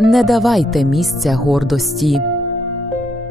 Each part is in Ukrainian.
не давайте місця гордості.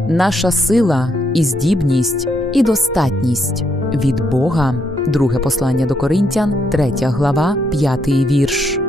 Наша сила і здібність і достатність від Бога. Друге послання до Коринтян, 3 глава, 5 вірш.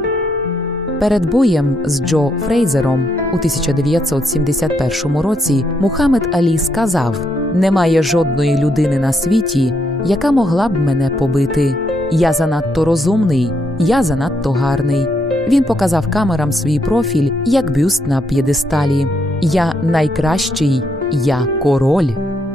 Перед боєм з Джо Фрейзером у 1971 році Мухаммед Алі сказав: Немає жодної людини на світі, яка могла б мене побити. Я занадто розумний, я занадто гарний. Він показав камерам свій профіль як бюст на п'єдесталі. Я найкращий, я король.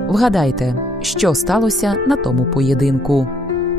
Вгадайте, що сталося на тому поєдинку.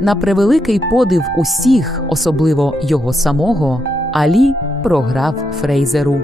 На превеликий подив усіх, особливо його самого, Алі програв Фрейзеру.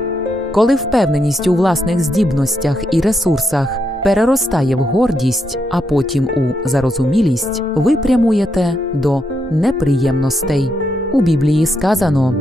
Коли впевненість у власних здібностях і ресурсах переростає в гордість, а потім у зарозумілість, ви прямуєте до неприємностей. У Біблії сказано: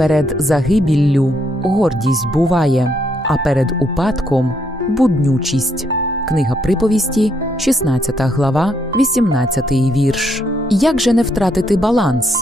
перед загибіллю гордість буває, а перед упадком буднючість. Книга приповісті, 16 глава, 18 вірш. Як же не втратити баланс?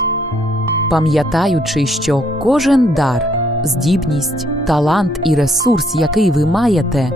Пам'ятаючи, що кожен дар, здібність, талант і ресурс, який ви маєте,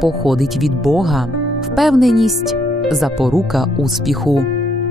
походить від Бога, впевненість, запорука успіху.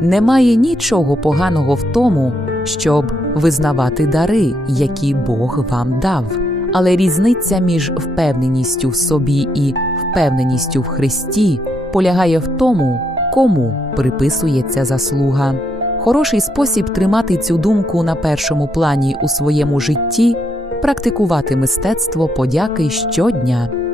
Немає нічого поганого в тому, щоб визнавати дари, які Бог вам дав. Але різниця між впевненістю в собі і впевненістю в Христі полягає в тому, кому приписується заслуга. Хороший спосіб тримати цю думку на першому плані у своєму житті практикувати мистецтво подяки щодня.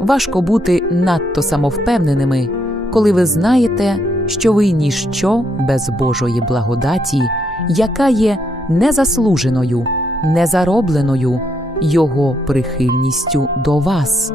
Важко бути надто самовпевненими, коли ви знаєте, що ви ніщо без Божої благодаті, яка є незаслуженою, незаробленою Його прихильністю до вас.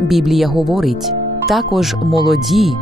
Біблія говорить також молоді,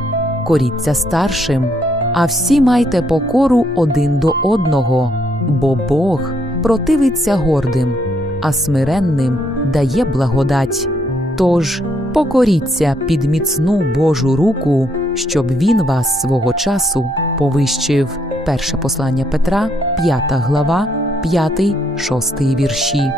коріться старшим, а всі майте покору один до одного, бо Бог противиться гордим, а смиренним дає благодать. Тож покоріться під міцну Божу руку, щоб він вас свого часу повищив. Перше послання Петра, 5 глава, 5, 6 вірші.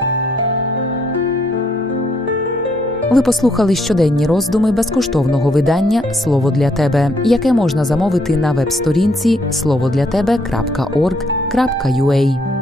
Ви послухали щоденні роздуми безкоштовного видання Слово для тебе, яке можна замовити на веб-сторінці словодлятебе.org.ua